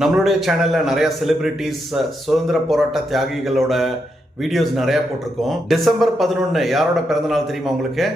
நம்மளுடைய சேனலில் நிறைய செலிபிரிட்டிஸ் சுதந்திர போராட்ட தியாகிகளோட வீடியோஸ் நிறைய போட்டிருக்கோம். டிசம்பர் பதினொன்று யாரோட பிறந்தநாள் தெரியுமா உங்களுக்கு?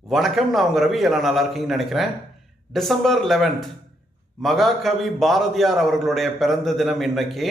வணக்கம் நான் உங்கள் ரவி. எல்லாம் நல்லா இருக்கீங்கன்னு நினைக்கிறேன். டிசம்பர் லெவன்த் மகாகவி பாரதியார் அவர்களுடைய பிறந்த தினம் இன்னைக்கு.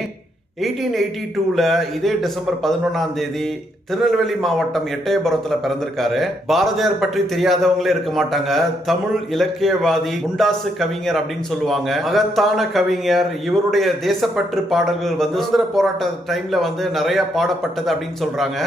எயிட்டீன் எயிட்டி டூவில் இதே டிசம்பர் பதினொன்றாம் தேதி திருநெல்வேலி மாவட்டம் எட்டயபுரத்தில் பிறந்திருக்காரு. பாரதியார் பற்றி தெரியாதவங்களே இருக்க மாட்டாங்க. தமிழ் இலக்கியவாதி முண்டாசு கவிஞர் அப்படின்னு சொல்லுவாங்க. மகத்தான கவிஞர். இவருடைய தேசப்பற்று பாடல்கள் வந்து சுதந்திர போராட்ட டைம்ல வந்து நிறைய பாடப்பட்டது அப்படின்னு சொல்றாங்க.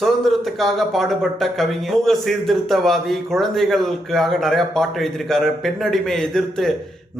சுதந்திரத்துக்காக பாடுபட்ட கவிஞர் சமூக சீர்திருத்தவாதி குழந்தைகளுக்காக நிறைய பாட்டு எழுதியிருக்காரு. பெண்ணடிமையை எதிர்த்து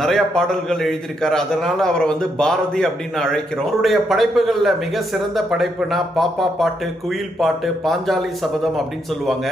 நிறைய பாடல்கள் எழுதியிருக்காரு. அதனால அவரை வந்து பாரதி அப்படின்னு அழைக்கிறோம். அவருடைய படைப்புகள்ல மிக சிறந்த படைப்புனா பாப்பா பாட்டு குயில் பாட்டு பாஞ்சாலி சபதம் அப்படின்னு சொல்லுவாங்க.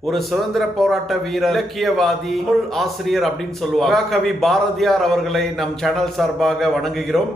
ஒரு சுதந்திர போராட்ட வீரர் இலக்கியவாதி தமிழ் ஆசிரியர் அப்படின்னு சொல்லுவாங்க. கவி பாரதியார் அவர்களை நம் சேனல் சார்பாக வணங்குகிறோம்.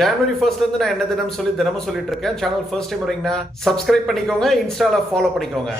ஜனவரி ஃபர்ஸ்ட்ல இருந்து நான் என்ன தினம் சொல்லி தினமும் சொல்லிட்டு இருக்கேன். சேனல் ஃபர்ஸ்ட் டைம் வரீங்கன்னா சப்ஸ்கிரைப் பண்ணிக்கோங்க. இன்ஸ்டால ஃபாலோ பண்ணிக்கோங்க.